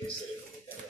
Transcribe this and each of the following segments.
Thank you.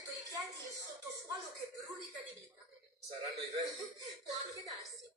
sotto i piedi il sottosuolo che brulica di vita. Saranno i vermi? Può anche darsi.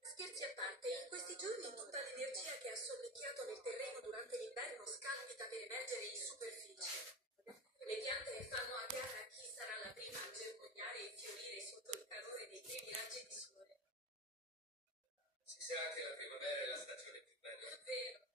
Scherzi a parte, in questi giorni tutta l'energia che ha sonnecchiato nel terreno durante l'inverno scalpita per emergere in superficie.